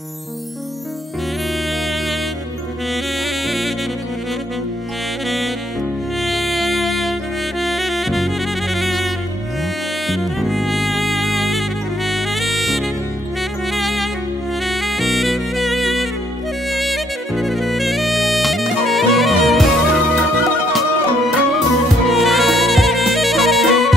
هذا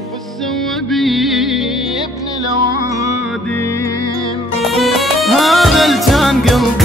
شوف السوى بي ابن الأوادم هذا الكان قلبي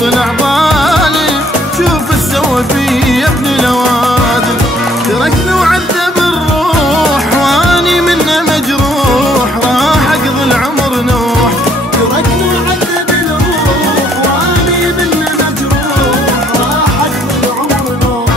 طلع ظالم شوف السوى بي يا ابن الأوادم. تركني وعذب الروح وأني منه مجروح. راح أقضي العمر نوح. تركني وعذب الروح وأني منه مجروح. راح أقضي العمر نوح.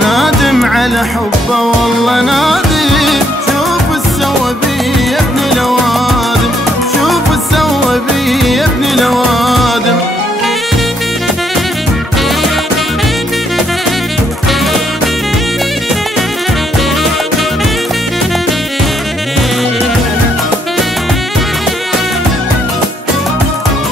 نادم على حبه والله نادم.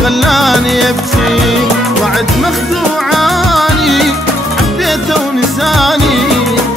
خلاني أبكي. بعد مخدوعاني حبيته ونساني.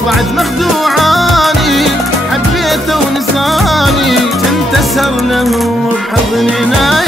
بعد مخدوعاني حبيته ونساني. كنت اسهر له بحضني نايم.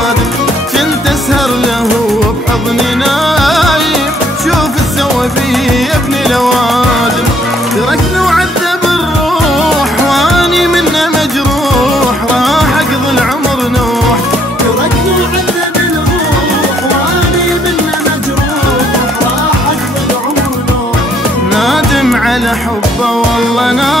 حبه والله نادم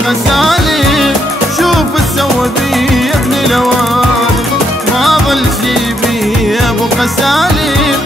سالم شوف السوى بي يا ابن الاوادم ما ظل شي بي يبقى سالم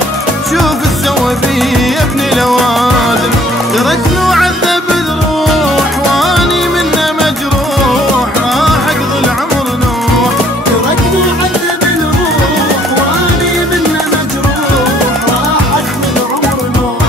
شوف السوى بي يا ابن الاوادم تركني وعذب الروح وأني منه مجروح. راح أقضي العمر نوح. تركني وعذب الروح وأني منه مجروح. راح اقضي العمر نوح.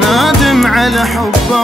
نادم على حبه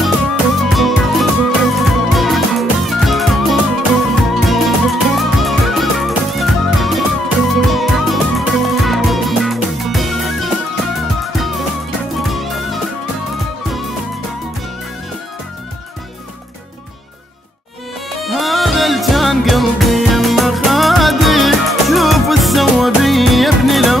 العربي يا ابن لو